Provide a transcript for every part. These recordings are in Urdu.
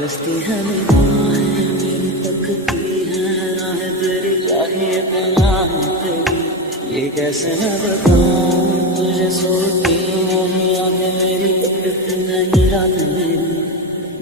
رستی ہے نگاہیں میری تکتی ہے راہ تیری چاہیے پناہ تیری یہ کیسے میں بتاؤں تجھے سوتی نہیں آگے میری تکت نہیں، رات میری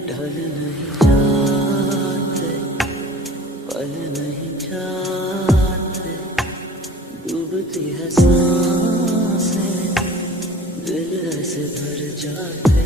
ڈھل نہیں۔ جاتے پل نہیں جاتے ڈوبتی ہے سانسیں دل ایسے بھر جاتے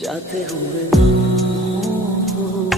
جاتے ہوئے نام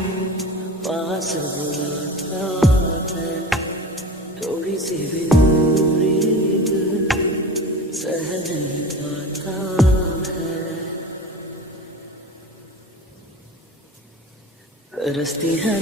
پاس بلاتا ہے، تھوڑی سی بھی رستی ہے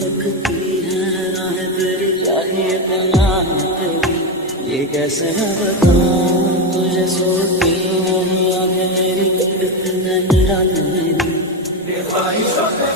پکتی ہے راہ تیری چاہیے پناہ تیری یہ کیسے ہے بتاؤں تجھے سوتی نہیں آگے میری پکت نہیں رات میری بے خواہشوں سے